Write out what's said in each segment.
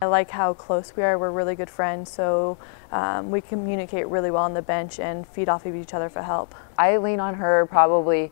I like how close we are. We're really good friends, so um, we communicate really well on the bench and feed off of each other for help. I lean on her probably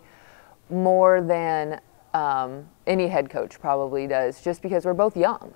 more than um, any head coach probably does, just because we're both young.